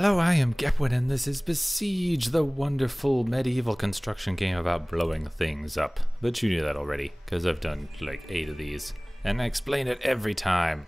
Hello, I am Gepwin, and this is Besiege, the wonderful medieval construction game about blowing things up. But you knew that already, because I've done like eight of these, and I explain it every time.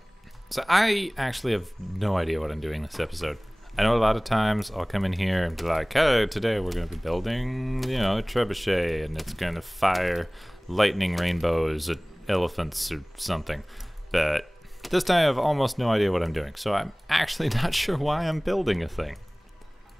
So I actually have no idea what I'm doing this episode. I know a lot of times I'll come in here and be like, hey, today we're going to be building, you know, a trebuchet, and it's going to fire lightning rainbows at elephants or something. But this time I have almost no idea what I'm doing, so I'm actually not sure why I'm building a thing.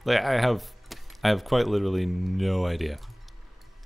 Like I have, I have quite literally no idea.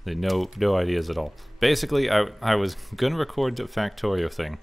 Like, no, no ideas at all. Basically, I, I was gonna record the Factorio thing,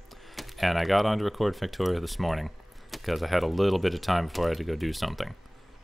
and I got on to record Factorio this morning because I had a little bit of time before I had to go do something.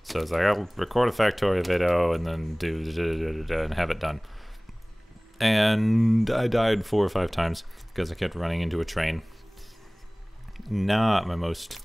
So I was like, I'll record a Factorio video and then do da, da, da, and have it done. And I died four or five times because I kept running into a train not my most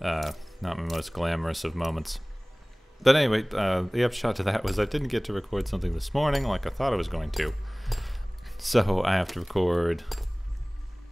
uh, not my most glamorous of moments. But anyway, uh, the upshot to that was I didn't get to record something this morning like I thought I was going to. So I have to record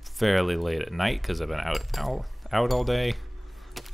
fairly late at night because I've been out, out out all day,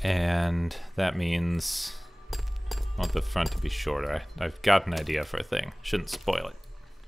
and that means I want the front to be shorter. I, I've got an idea for a thing. Shouldn't spoil it.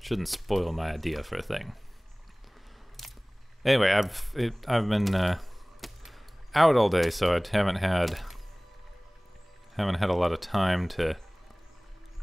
Shouldn't spoil my idea for a thing. Anyway, I've it, I've been uh, out all day, so I haven't had haven't had a lot of time to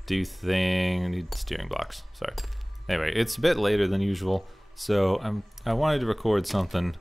do thing. Need steering blocks. Sorry. Anyway, it's a bit later than usual, so I'm I wanted to record something,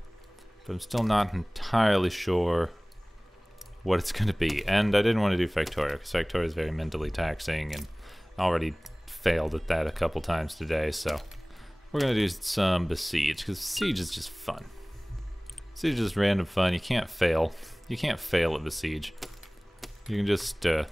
but I'm still not entirely sure what it's going to be. And I didn't want to do Factorio because Factorio is very mentally taxing, and I already failed at that a couple times today. So we're gonna do some Besiege because Siege is just fun. Siege is just random fun. You can't fail. You can't fail at the siege. You can just uh,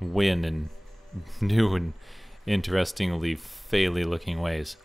win in new and interestingly faily looking ways.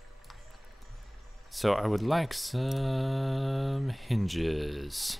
So I would like some hinges.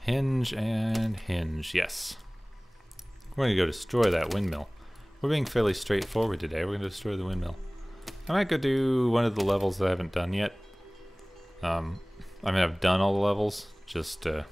Hinge and hinge, yes. We're gonna go destroy that windmill. We're being fairly straightforward today. We're gonna destroy the windmill. I might go do one of the levels that I haven't done yet. Um, I mean, I've done all the levels. Just, uh...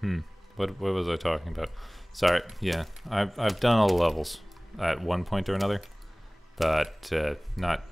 Hmm. What, what was I talking about? Sorry, yeah. I've, I've done all the levels at one point or another. But, uh, not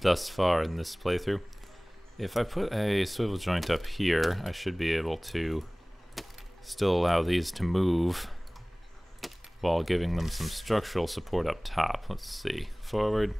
thus far in this playthrough. If I put a swivel joint up here, I should be able to still allow these to move while giving them some structural support up top. Let's see. Forward.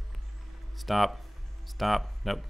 Stop. Stop. Nope.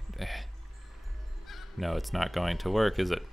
No, it's not going to work, is it?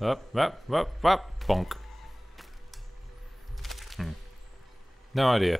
Up, up, up, up, bonk. Hmm. No idea.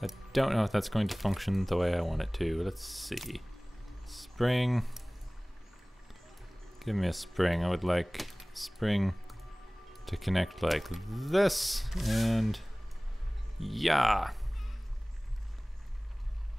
I don't know if that's going to function the way I want it to. Let's see. Spring. Give me a spring. I would like spring to connect like this, and yeah.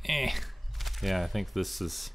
Eh. Yeah, I think this is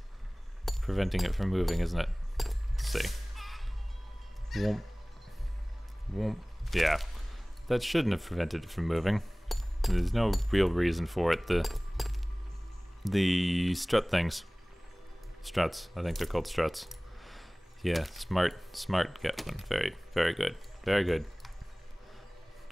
preventing it from moving, isn't it? Let's see. Whoomp. Whoomp. Yeah. That shouldn't have prevented it from moving. There's no real reason for it. The the strut things. Struts. I think they're called struts. Yeah, smart, smart get one. Very, very good. Very good.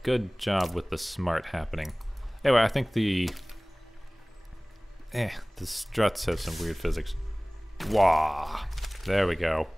Good job with the smart happening. Anyway, I think the... Eh, the struts have some weird physics. Wah. There we go.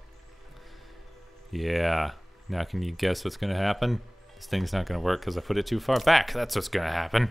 Yeah. Now can you guess what's going to happen? This thing's not going to work because I put it too far back. That's what's going to happen.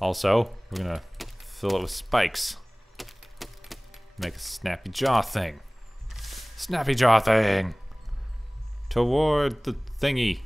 Also, we're going to fill it with spikes. Make a snappy jaw thing. Snappy jaw thing! Toward the thingy.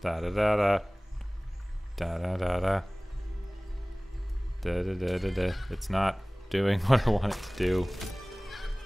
Da da da da. Da da da da. Da da da da da. It's not doing what I want it to do.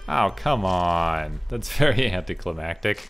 Oh, come on. That's very anticlimactic.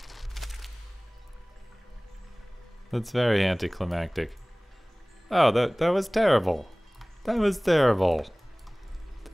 That's very anticlimactic. Oh, that, that was terrible. That was terrible.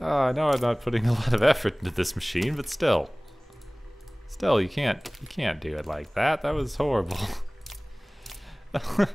Oh, I know I'm not putting a lot of effort into this machine, but still. Still, you can't, you can't do it like that. That was horrible.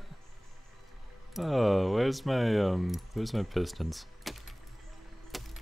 oh, where's my, um, where's my pistons?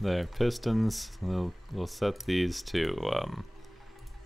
There, pistons. We'll, we'll set these to, um,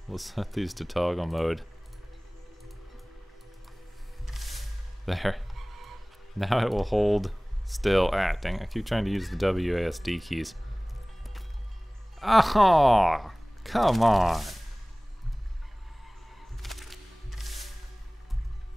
we'll set these to toggle mode. There. Now it will hold still. Ah, dang, I keep trying to use the WASD keys. Oh, come on.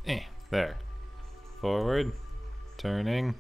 Eh, there. Forward, turning,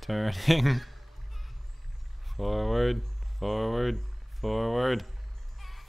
turning, forward, forward, forward,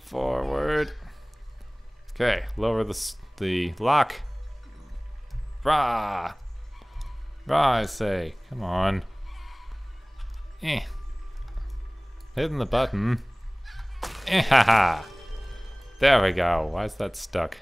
forward. Okay, lower the, the lock. Rah! Rah, I say. Come on. Eh. Hitting the button. Eh, ha ha! There we go. Why is that stuck?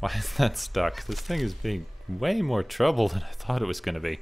Why is that stuck? This thing is being way more trouble than I thought it was going to be.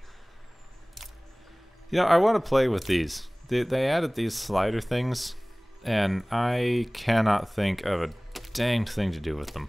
You know, I want to play with these. They, they added these slider things, and I cannot think of a danged thing to do with them.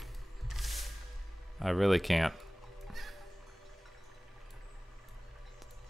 I really can't.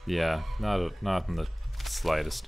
Yeah, not a, not in the slightest.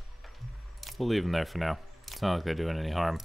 We'll leave them there for now. It's not like they're doing any harm.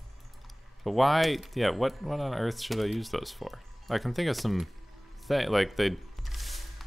But why, yeah, what, what on earth should I use those for? I can think of some thing, like they'd,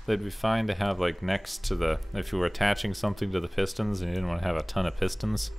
they'd be fine to have like next to the, if you were attaching something to the pistons and you didn't want to have a ton of pistons,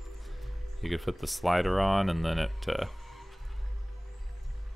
you could put the slider on and then it, uh,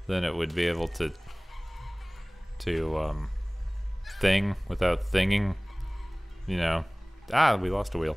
then it would be able to, to, um, thing without thinging, you know. Ah, we lost a wheel.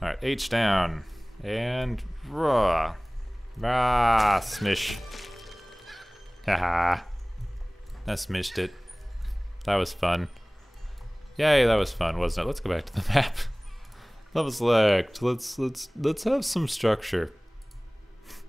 Alright, H down. And raw. Ah, smish. Haha. I smished it. That was fun. Yay, that was fun, wasn't it? Let's go back to the map. Level select. Let's let's let's have some structure.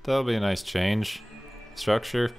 That'll be a nice change. Structure.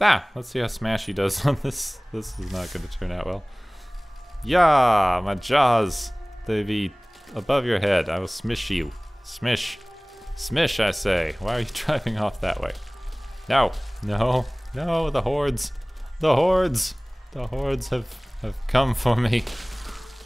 Ah, let's see how Smashy does on this. This is not going to turn out well. Yeah, my jaws. They be above your head. I will smish you. Smish. Smish, I say. Why are you driving off that way? No. No. No, the hordes. The hordes. The hordes have, have come for me.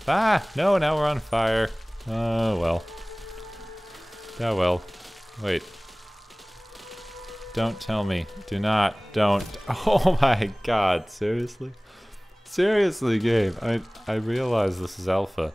Ah, no, now we're on fire. Oh, well. Oh, well. Wait. Don't tell me. Do not. Don't. Oh my god, seriously? Seriously, game. I, I realize this is alpha.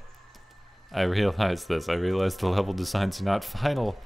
I realize this. I realize the level designs are not final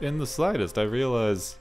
in the slightest. I realize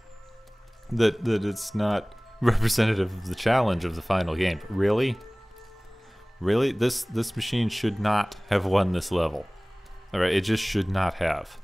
that that it's not representative of the challenge of the final game. Really? Really? This this machine should not have won this level. Alright, it just should not have.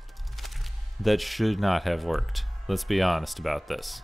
That should not have worked. Let's be honest about this.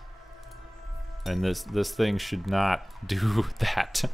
And this this thing should not do that.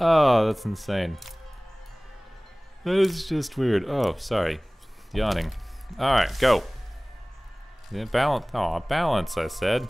oh, that's insane. That is just weird. Oh, sorry. Yawning. Alright, go. Yeah, balance. Oh, balance, I said.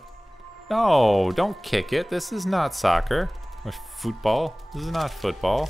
No, don't kick it. This is not soccer. Or football. This is not football.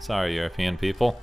Sorry, European people.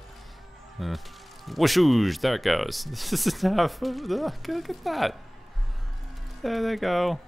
Uh, whooshoosh, there it goes. This is not football. Look at that. There they go.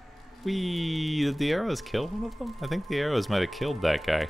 Wee, did the arrows kill one of them? I think the arrows might have killed that guy.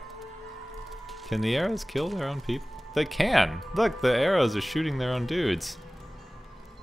Can the arrows kill their own people? They can. Look, the arrows are shooting their own dudes.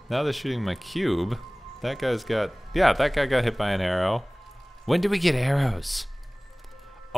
Now they're shooting my cube. That guy's got... Yeah, that guy got hit by an arrow. When do we get arrows?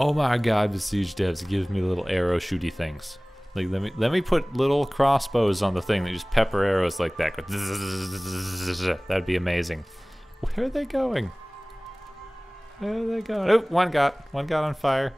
Oh my god, Besiege Devs gives me little arrow shooty things. Like, let me let me put little crossbows on the thing that just pepper arrows like that. That'd be amazing. Where are they going? Where are they going? Oh, one got. One got on fire.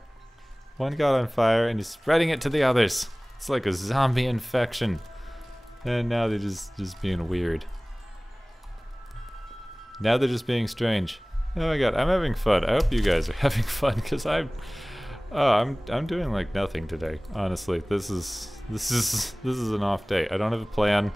One got on fire, and he's spreading it to the others. It's like a zombie infection. And now they're just, just being weird. Now they're just being strange. Oh my god, I'm having fun. I hope you guys are having fun, because I'm... Oh, I'm I'm doing like nothing today. Honestly, this is this is this is an off day. I don't have a plan.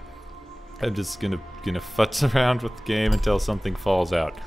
I'm just gonna gonna futz around with the game until something falls out.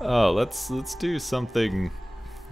Oh, let's let's do something.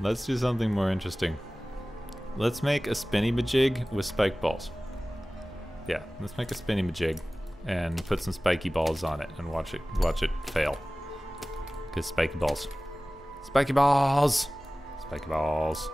Let's do something more interesting. Let's make a spinny majig with spike balls. Yeah, let's make a spinny majig and put some spiky balls on it and watch it watch it fail. Cause spiky balls. Spiky balls! Spiky balls.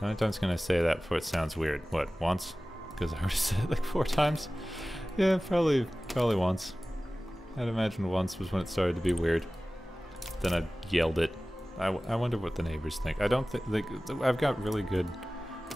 How many times can I say that before it sounds weird? What, once? Because I already said it like four times? Yeah, probably probably once. I'd imagine once was when it started to be weird. Then I yelled it I, w- I wonder what the neighbors think. I don't think like I've got really good.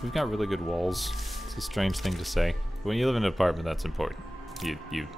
We've got really good walls. It's a strange thing to say. When you live in an apartment, that's important. You you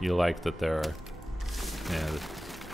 you like that there are. Yeah.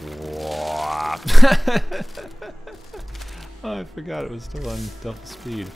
oh, I forgot it was still on double speed.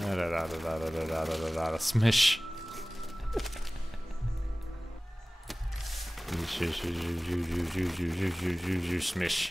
Da, da, da, Smish. Smish.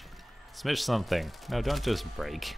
Smish something. No, don't just break.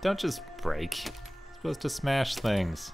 Don't just break. You're supposed to smash things.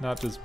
Not just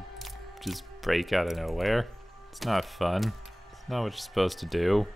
just break out of nowhere. It's not fun. It's not what you're supposed to do.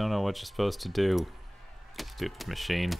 I don't know what you're supposed to do. Stupid machine.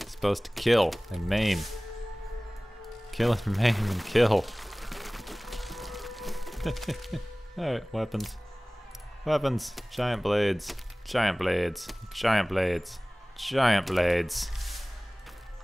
It's supposed to kill and maim. Kill and maim and kill. Alright, weapons. Weapons. Giant blades. Giant blades. Giant blades. Giant blades.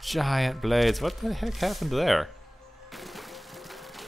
Giant blades. What the heck happened there?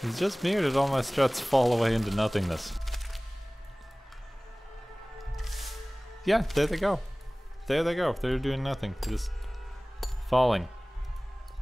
It's just did all my struts fall away into nothingness? Yeah, there they go. There they go. They're doing nothing. They're just falling.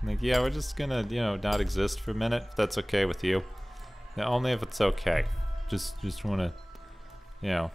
I'm like, yeah, we're just gonna, you know, not exist for a minute. If that's okay with you. Now, only if it's okay. Just, just wanna, you know,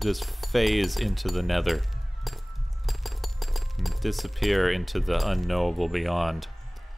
just phase into the nether. And disappear into the unknowable beyond.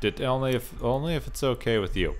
Did only if only if it's okay with you.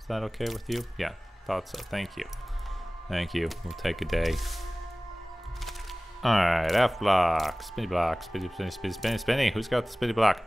Is that okay with you? Yeah, thought so. Thank you. Thank you. We'll take a day. Alright, F block. Spinny block. Spinny, spinny, spinny, spinny, spinny. Who's got the spinny block?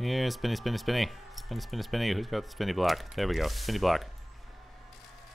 Here, spinny, spinny, spinny. Spinny, spinny, spinny. Who's got the spinny block? There we go. Spinny block.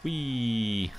Whee!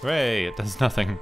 Hooray! It does nothing.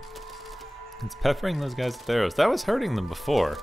It's peppering those guys with arrows. That was hurting them before.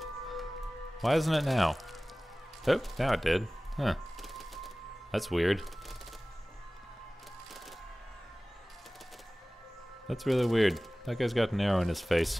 Why isn't it now? Oh, now it did. Huh. That's weird. That's really weird. That guy's got an arrow in his face.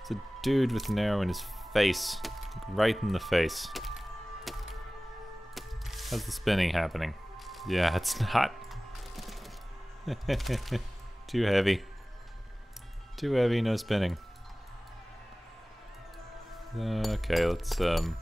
It's a dude with an arrow in his face. Right in the face. How's the spinning happening? Yeah, it's not. Too heavy. Too heavy, no spinning. Okay, let's um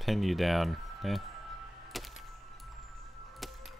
pin you down. Eh?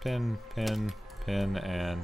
Pin, pin, pin, and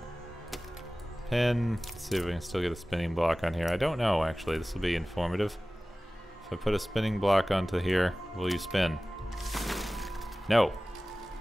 pin. Let's see if we can still get a spinning block on here. I don't know actually. This will be informative. If I put a spinning block onto here, will you spin? No.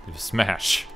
You smash.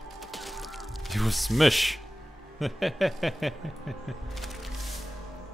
You smish.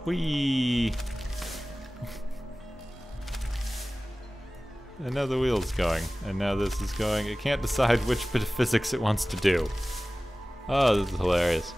Whee! and now the wheel's going, and now this is going. It can't decide which bit of physics it wants to do. Oh, this is hilarious.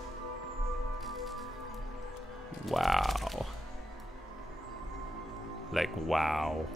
Wow. Like, wow.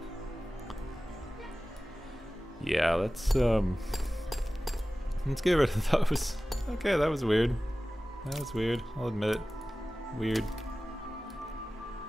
Yeah, let's, um... Let's get rid of those. Okay, that was weird. That was weird, I'll admit it. Weird.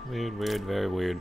Weird, weird, very weird.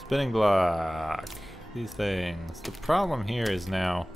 Spinning block. These things. The problem here is now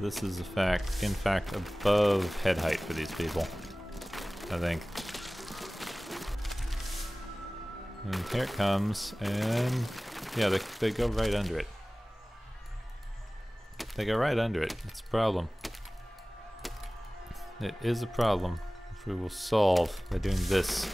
this is a fact, in fact, above head height for these people. I think. And here it comes, and yeah, they, they go right under it. They go right under it. It's a problem. It is a problem, which we will solve by doing this.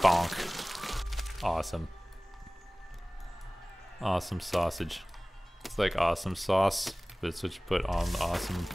Bonk. Awesome. Awesome sausage. It's like awesome sauce, but it's what you put on awesome.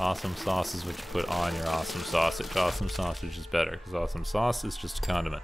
Awesome sauce is what you put on your awesome sausage. Awesome sausage is better because awesome sauce is just a condiment.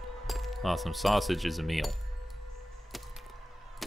Awesome sausage is a meal.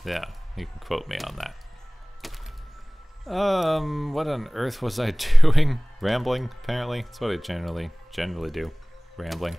Yeah, you can quote me on that. Um, what on earth was I doing? Rambling, apparently. That's what I generally, generally do. Rambling.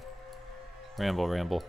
Ramble, ramble.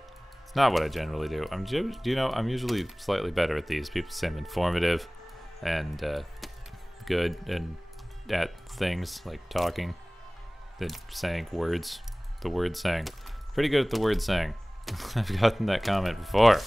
It's not what I generally do. I'm, you know, I'm usually slightly better at these. People say I'm informative and uh, good and at things like talking, the saying words, the word saying. Pretty good at the word saying. I've gotten that comment before.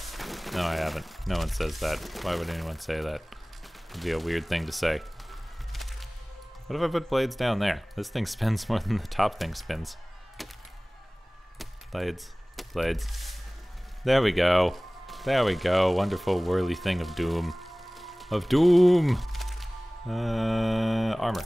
No, I haven't. No one says that. Why would anyone say that? It'd be a weird thing to say. What if I put blades down there? This thing spins more than the top thing spins. Blades. Blades. There we go. There we go. Wonderful whirly thing of doom. Of doom! Uh, armor.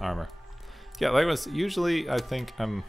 Armor. Yeah, like I was usually I think I'm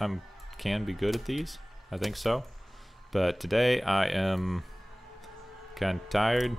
I'm can be good at these. I think so. But today I am kind of tired.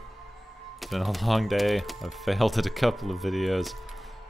It's been a long day. I've failed at a couple of videos.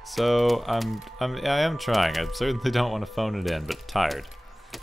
So I'm I'm I am trying. I certainly don't want to phone it in, but tired.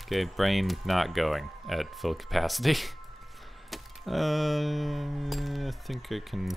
Okay, brain not going at full capacity. uh, I think I can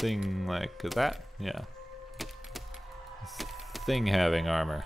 thing like that. Yeah. Thing having armor.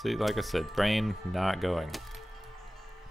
See, like I said, brain not going.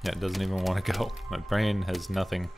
Yeah, it doesn't even want to go. My brain has nothing,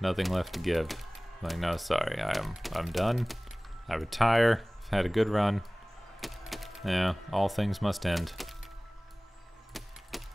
nothing left to give. Like, no, sorry, I am, I'm done. I retire. I've had a good run. Yeah, all things must end.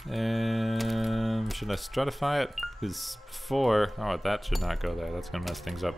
Um, should I stratify it? Because before, oh, that should not go there. That's gonna mess things up.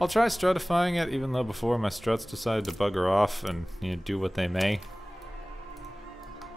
I'll try stratifying it, even though before my struts decided to bugger off and you know, do what they may.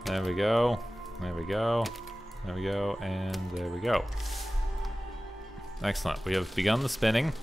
There we go. There we go. There we go. And there we go. Excellent. We have begun the spinning.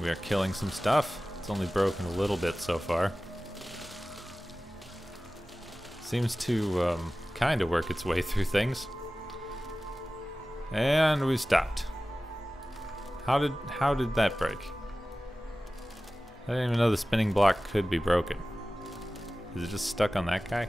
We are killing some stuff. It's only broken a little bit so far. Seems to um, kind of work its way through things. And we stopped. How did how did that break? I didn't even know the spinning block could be broken. Is it just stuck on that guy?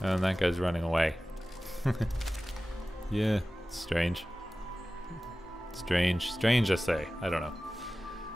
And that guy's running away. yeah, strange. Strange. Strange, I say. I don't know.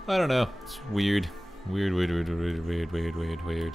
I don't know. It's weird. Weird, weird, weird, weird, weird, weird, weird, weird.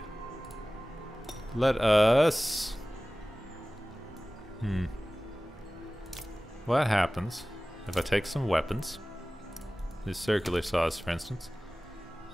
Let us... Hmm. What happens if I take some weapons, these circular saws for instance,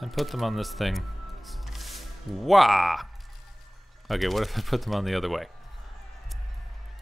and put them on this thing? Wah! Okay, what if I put them on the other way?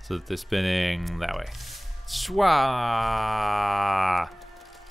So that they're spinning that way. Swah!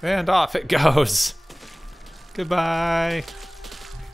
And off it goes. Goodbye.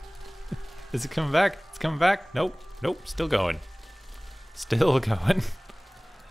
Is it coming back? It's coming back? Nope. Nope. Still going. Still going.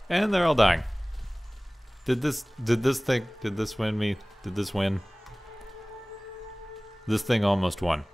and they're all dying. Did this did this thing did this win me? Did this win? This thing almost won.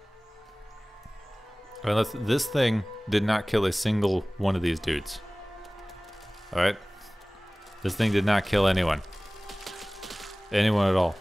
Well, this thing did not kill a single one of these dudes. Alright? This thing did not kill anyone. Anyone at all.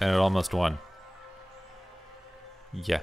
And it almost won. Yeah.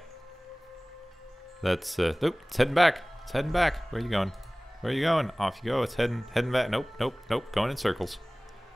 That's, uh, nope, it's heading back. It's heading back. Where are you going? Where are you going? Off you go. It's heading, heading back. Nope, nope, nope. Going in circles.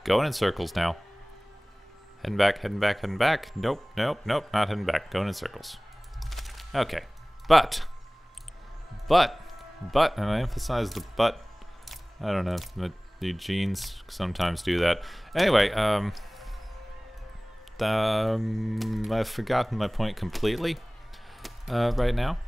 Going in circles now. Heading back, heading back, heading back. Nope, nope, nope. Not heading back. Going in circles. Okay. But, but, but, and I emphasize the but, I don't know, the, the genes sometimes do that. Anyway, um, um, I've forgotten my point completely uh, right now.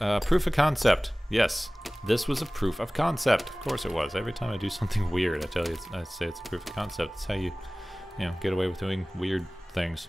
Uh, proof of concept. Yes, this was a proof of concept. Of course it was. Every time I do something weird, I tell you, I say it's a proof of concept. It's how you, you know, get away with doing weird things.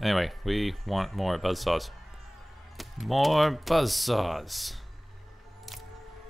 Anyway, we want more buzzsaws. More buzzsaws.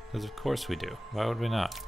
Because of course we do. Why would we not?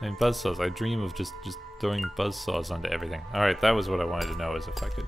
I mean, buzzsaws. I dream of just, just throwing buzzsaws onto everything. Alright, that was what I wanted to know, is if I could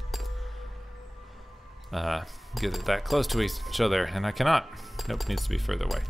uh, get it that close to each other, and I cannot. Nope, needs to be further away.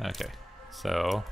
Okay, so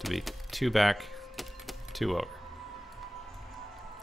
to be two back, two over.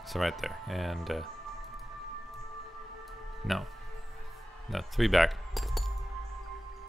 So right there, and uh, no, no, three back,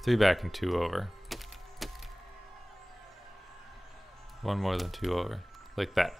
three back and two over. One more than two over, like that.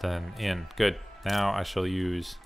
Then in, good. Now I shall use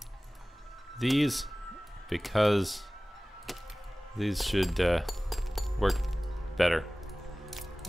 these because these should uh, work better.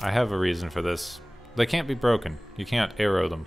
I have a reason for this. They can't be broken. You can't arrow them.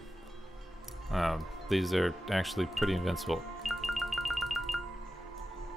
Um, these are actually pretty invincible.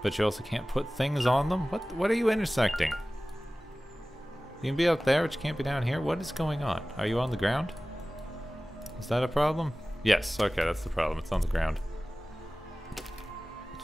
But you also can't put things on them? What What are you intersecting? You can be up there, but you can't be down here? What is going on? Are you on the ground? Is that a problem? Yes, okay, that's the problem. It's on the ground.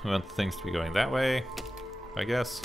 We want things to be going that way, I guess.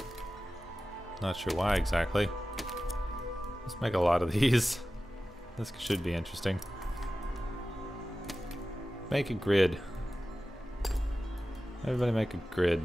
Not sure why exactly. Let's make a lot of these. This should be interesting. Make a grid. Everybody make a grid.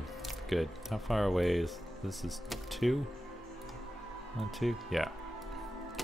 Good. How far away is this? Is two? One, two? Yeah.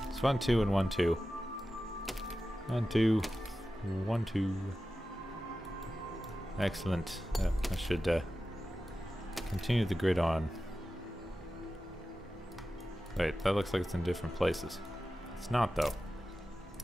It's one, two, and one, two. One, two, one, two. Excellent. Yeah, I should uh, continue the grid on. Wait, that looks like it's in different places. It's not though.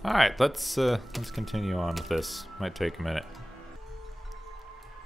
Alright, let's uh, let's continue on with this. Might take a minute.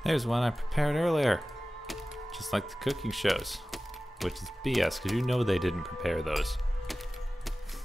There's one I prepared earlier. Just like the cooking shows. Which is BS, because you know they didn't prepare those.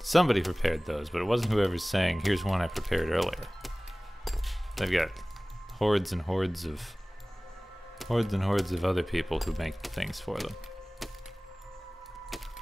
Somebody prepared those, but it wasn't whoever's saying, here's one I prepared earlier. They've got hordes and hordes of hordes and hordes of other people who make things for them.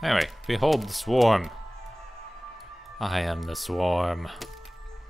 Anyway, behold the swarm. I am the swarm.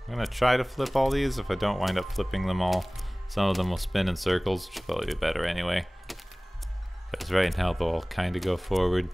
I'm gonna try to flip all these if I don't wind up flipping them all. Some of them will spin in circles, which will probably be better anyway. Because right now they'll all kind of go forward,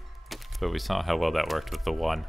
but we saw how well that worked with the one.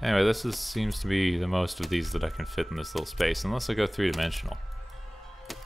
Anyway, this is, seems to be the most of these that I can fit in this little space, unless I go three-dimensional.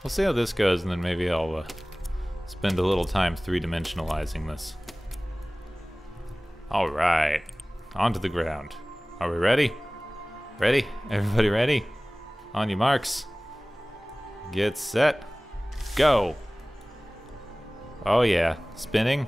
We'll see how this goes, and then maybe I'll uh, spend a little time three-dimensionalizing this. Alright, onto the ground. Are we ready? Ready? Everybody ready? On your marks. Get set. Go! Oh yeah, spinning.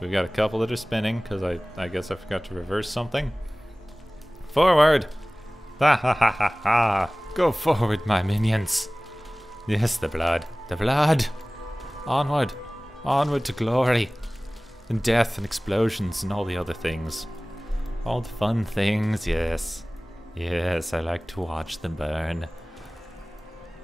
We've got a couple that are spinning, because I, I guess I forgot to reverse something. Forward! Ha ha ha ha ha! Go forward, my minions! Yes, the blood. The blood! Onward! Onward to glory! And death and explosions and all the other things. All the fun things, yes. Yes, I like to watch them burn.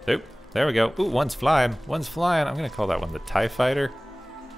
Oop, there we go. Ooh, one's flying. One's flying. I'm gonna call that one the TIE Fighter.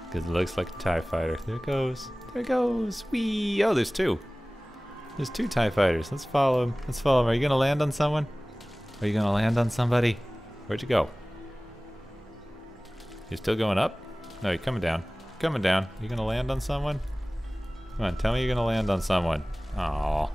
Because it looks like a TIE Fighter. There it goes. There it goes. Whee! Oh, there's two. There's two TIE Fighters. Let's follow him. Let's follow him. Are you gonna land on someone? Are you gonna land on somebody? Where'd you go? You still going up? No, you're coming down. Coming down. You gonna land on someone? Come on, tell me you're gonna land on someone. Oh.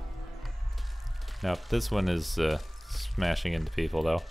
Nope, this one is uh, smashing into people though.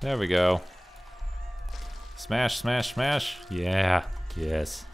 There we go. Smash, smash, smash. Yeah. Yes.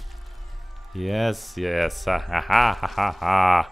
Yes, yes. Ha ha ha ha ha.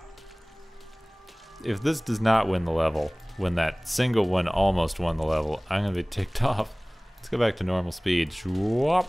If this does not win the level, when that single one almost won the level, I'm gonna be ticked off. Let's go back to normal speed. Whoop.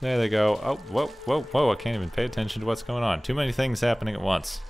There they go. Oh, whoa, whoa, whoa. I can't even pay attention to what's going on. Too many things happening at once.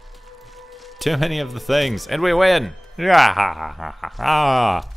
Too many of the things. And we win! Ah!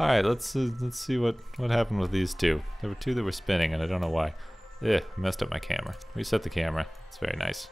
Alright, let's uh, let's see what, what happened with these two. There were two that were spinning, and I don't know why. Eh, messed up my camera. Reset the camera. It's very nice.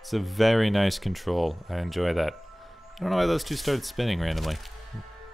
It's a very nice control. I enjoy that. I don't know why those two started spinning randomly.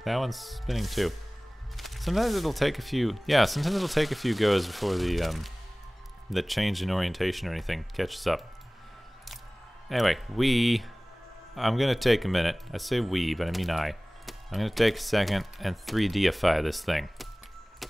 That one's spinning too. Sometimes it'll take a few, yeah, sometimes it'll take a few goes before the, um, the change in orientation or anything catches up. Anyway, we, I'm gonna take a minute. I say we, but I mean I. I'm gonna take a second and 3Dify this thing.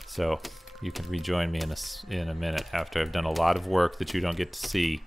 So, you can rejoin me in a, in a minute after I've done a lot of work that you don't get to see,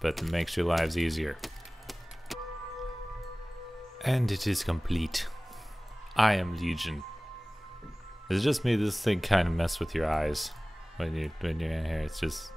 but that makes your lives easier. And it is complete. I am Legion. Is it just me? This thing kind of mess with your eyes when you when you're in here. It's just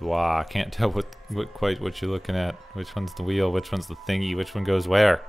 wow. I can't tell what what quite what you're looking at. Which one's the wheel? Which one's the thingy? Which one goes where?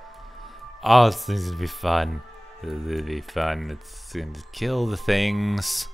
Oh, this thing's gonna be fun. It'll be fun. It's gonna kill the things.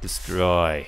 Destroy.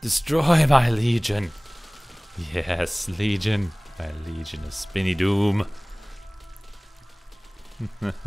Destroy my legion. Yes, legion. My legion of spinny doom.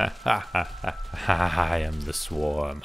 I am the swarm.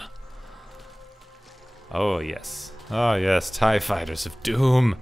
Oh, yes. Oh, yes. TIE fighters of doom.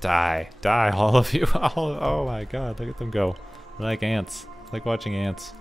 Die. Die, all of you. All, oh, my God. Look at them go. like ants. like watching ants.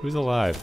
Who's alive?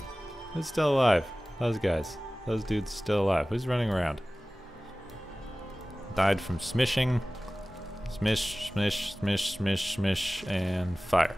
Who's still alive? Those guys. Those dudes still alive. Who's running around? Died from smishing. Smish, smish, smish, smish, smish, and fire.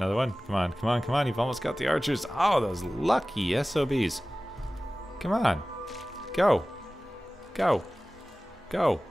Another one. Come on, come on, come on. You've almost got the archers. Oh, those lucky SOBs. Come on. Go. Go. Go.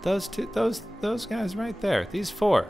Those two, those, those guys right there. These four.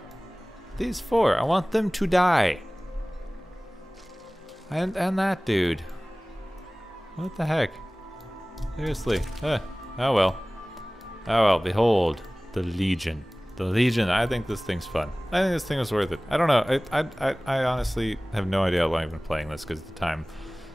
These four. I want them to die. And, and that dude. What the heck? Seriously. Uh, oh well. Oh well, behold the Legion. The Legion, I think this thing's fun. I think this thing was worth it. I don't know. I, I, I, honestly have no idea how long I've been playing this because the time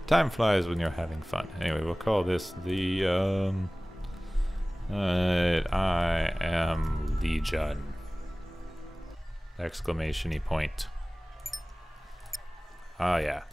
time flies when you're having fun. Anyway, we'll call this the um uh, I am Legion. Exclamation point. Ah yeah.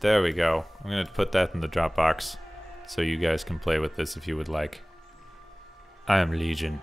There we go. I'm gonna put that in the Dropbox so you guys can play with this if you would like. I am Legion.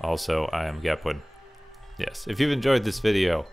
Also, I am Gepwin. Yes, if you've enjoyed this video,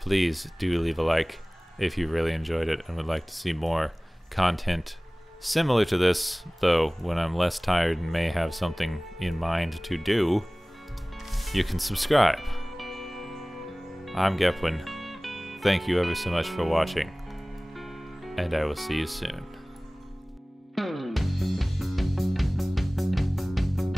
please do leave a like if you really enjoyed it and would like to see more content similar to this, though when I'm less tired and may have something in mind to do, you can subscribe. I'm Gepwin. Thank you ever so much for watching, and I will see you soon.